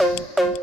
Música